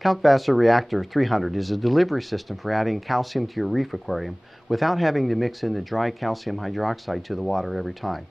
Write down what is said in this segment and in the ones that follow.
Kalkwasser Reactor 300 is a delivery system for adding calcium to your reef aquarium without having to mix in the dry calcium hydroxide to the water every time.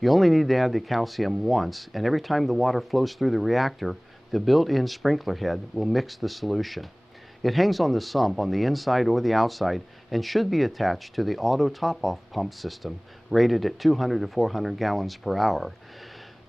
You only need to add the calcium once, and every time the water flows through the reactor, the built-in sprinkler head will mix the solution. It hangs on the sump on the inside or the outside and should be attached to the auto top-off pump system rated at 200 to 400 gallons per hour.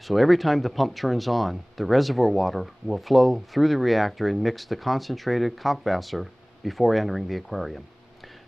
So every time the pump turns on, the reservoir water will flow through the reactor and mix the concentrated Kalkwasser before entering the aquarium.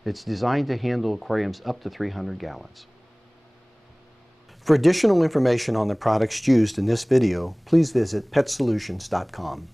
It's designed to handle aquariums up to 300 gallons. For additional information on the products used in this video, please visit petsolutions.com.